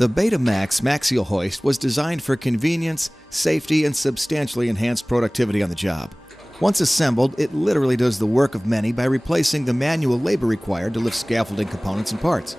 The Betamax Maxial hoist was designed for convenience, safety, and substantially enhanced productivity on the job. Once assembled, it literally does the work of many by replacing the manual labor required to lift scaffolding components and parts.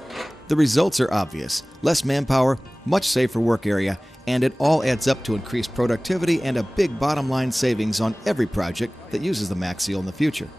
The results are obvious less manpower, much safer work area, and it all adds up to increased productivity and a big bottom line savings on every project that uses the Maxial in the future.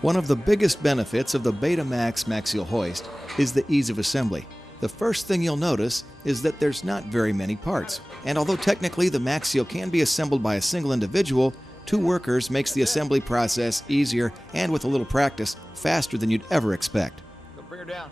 One of the biggest benefits of the Betamax Maxial hoist is the ease of assembly. The first thing you'll notice is that there's not very many parts, and although technically the Maxial can be assembled by a single individual, two workers makes the assembly process easier and with a little practice, faster than you'd ever expect. Bring her down.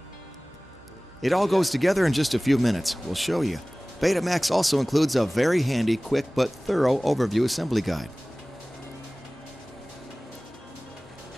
It all goes together in just a few minutes. We'll show you. Betamax also includes a very handy, quick, but thorough overview assembly guide.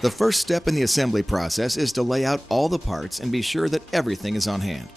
The first step in the assembly process is to lay out all the parts and be sure that everything is on hand.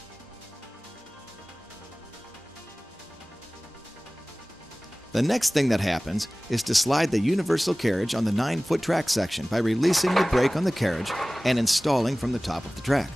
The next thing that happens is to slide the universal carriage on the 9-foot track section by releasing the brake on the carriage and installing from the top of the track.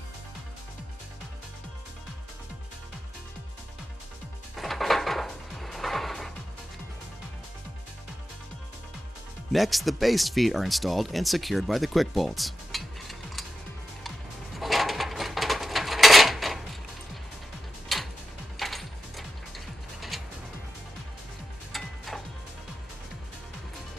Next, the base feet are installed and secured by the quick bolts.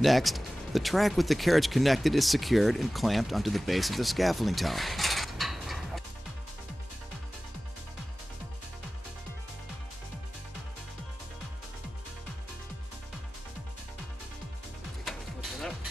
Next, the track with the carriage connected is secured and clamped onto the base of the scaffolding tower.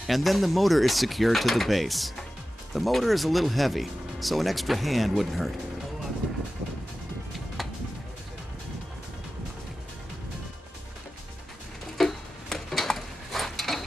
And then the motor is secured to the base. The motor is a little heavy, so an extra hand wouldn't hurt.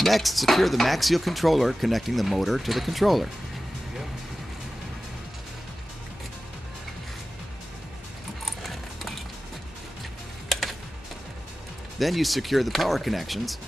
Next, secure the Maxial controller connecting the motor to the controller. Then you secure the power connections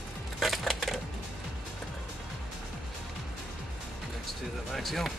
Next to the Maxial.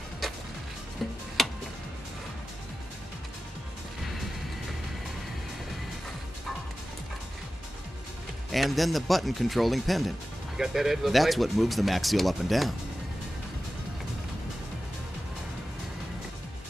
and then the button controlling pendant. Got that, Ed? Little That's light? what moves the Maxial up and down.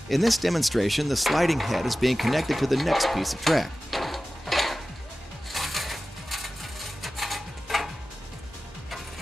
In this demonstration, the sliding head is being connected to the next piece of track.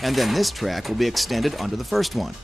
And then this track will be extended onto the first one.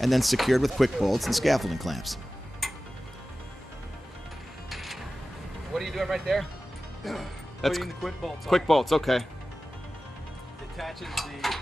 And then secured with quick bolts and scaffolding clamps. Doing right there? That's Putting the quick bolts on. quick bolts, okay. It Attaches the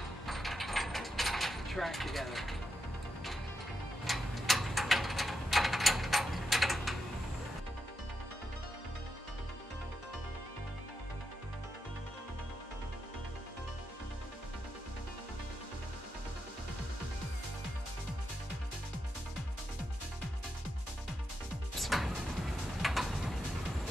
track together.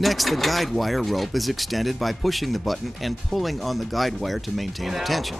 Next, the guide wire rope is extended by pushing the button and pulling on the guide wire to maintain the tension.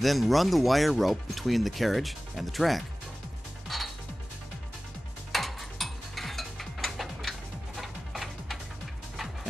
Then run the wire rope between the carriage and the track.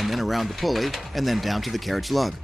And then around the pulley, and then down to the carriage lug.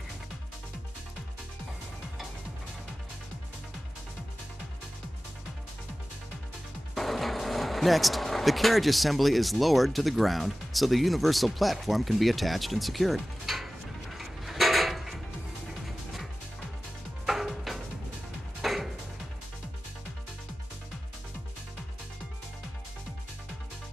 Next, the carriage assembly is lowered to the ground so the universal platform can be attached and secured.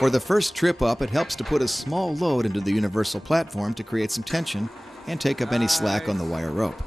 For the first trip up, it helps to put a small load into the universal platform to create some tension and take up any slack on the wire rope.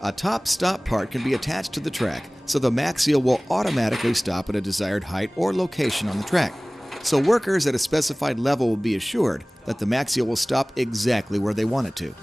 A top stop part can be attached to the track, so the Maxial will automatically stop at a desired height or location on the track. So workers at a specified level will be assured that the Maxial will stop exactly where they want it to.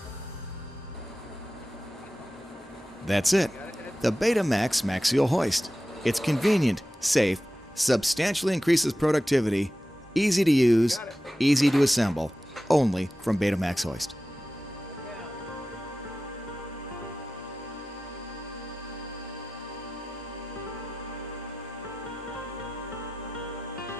That's it. The Betamax Maxial Hoist. It's convenient, safe, substantially increases productivity, easy to use, easy to assemble, only from Betamax Hoist.